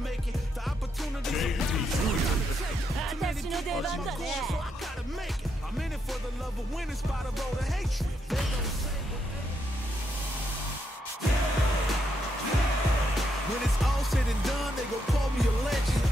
make it. The opportunity I'm in it for the love of winning, spot of all the hatred. When it's all said and done, they gon' call me a legend.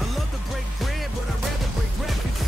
I love to break bread, but I'd rather break records.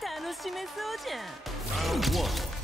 楽しめそうじゃん。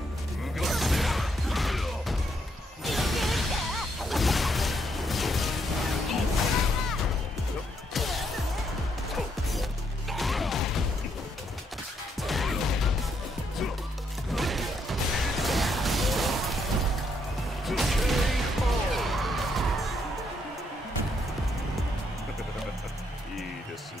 いいですね。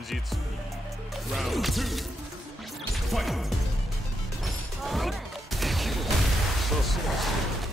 実に。ラウンド2ファイト。さすがす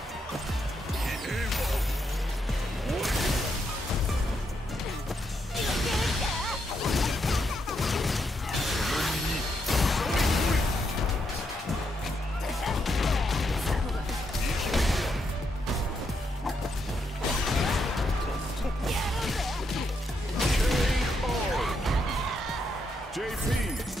JP.